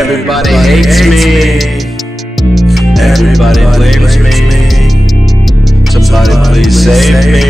Everybody hates me. Everybody blames me. Somebody please save me.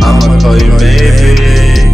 I'ma call you maybe.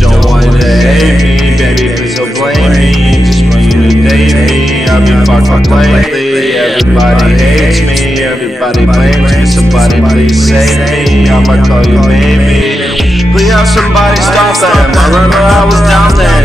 Don't want you to hate me, baby. Please don't blame me. Just want you to date me. I've been fucked up lately. Everybody hates me. Everybody blames me. Somebody please save me. I'ma call you maybe. Please have somebody stop them. I remember I was down then.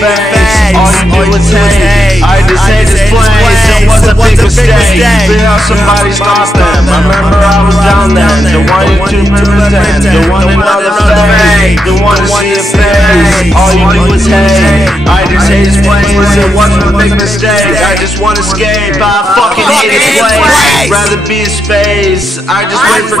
Face. All you do is hate. I just hate this place. It was a big mistake. Have somebody stop them. I remember I was down then. Don't want you to pretend. Don't want another fake. Don't want to see your face. All you do is hate. I just hate this place. It wasn't a big mistake. I just want to escape. I fucking hate this place. Rather be in space. I just wait for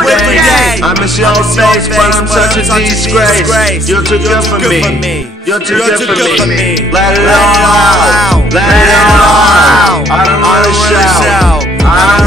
days. I miss your face, but I'm such a disgrace. You're too good for me. You're too good for me. Let it all out. Let it all out. I don't wanna shout.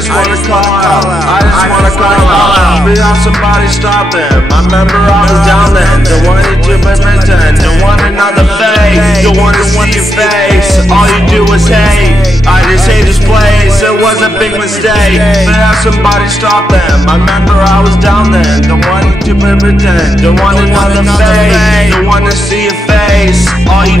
Just wanna call out. I just wanna call out. Please have somebody stop them. I remember I was down then. Don't want you to pretend. Don't want another fake. Don't wanna see your face. All you do is hate. I just hate this place. It was a big mistake. Please have somebody stop them. I remember I was down then. Don't want you to pretend. Don't want another fake. Don't wanna see your face. All you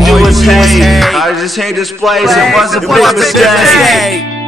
do is hate. I just hate this place. It was a big mistake.